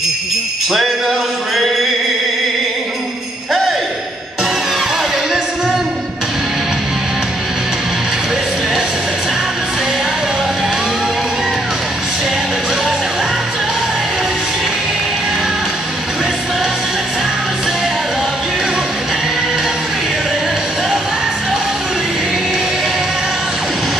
Play that free.